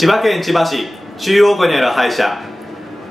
千葉県千葉市中央区にある歯医者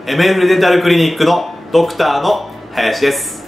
MF デンタルクリニックのドクターの林です。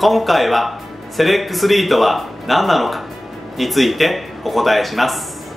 今回はセレックスリートは何なのかについてお答えします。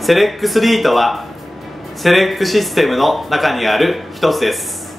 セレックスリートはセレックシステムの中にある一つです。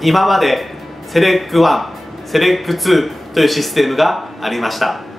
今までセレック1セレック2というシステムがありました。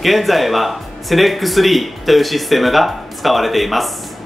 現在はセレック3というシステムが使われています。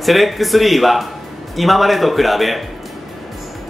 セレック3は今までと比べ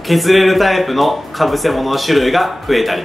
削れるタイプのかぶせ物の種類が増えたり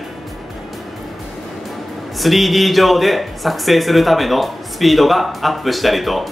3D 上で作成するためのスピードがアップしたりと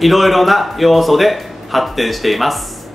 いろいろな要素で発展しています。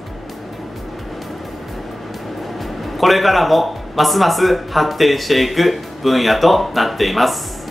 これからもますます発展していく分野となっています。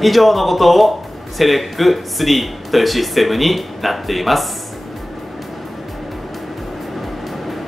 以上のことをセレック3というシステムになっています。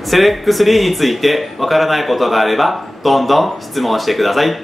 セレック3についてわからないことがあればどんどん質問してください。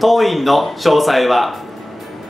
当院の詳細は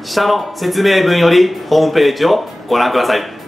下の説明文よりホームページをご覧ください。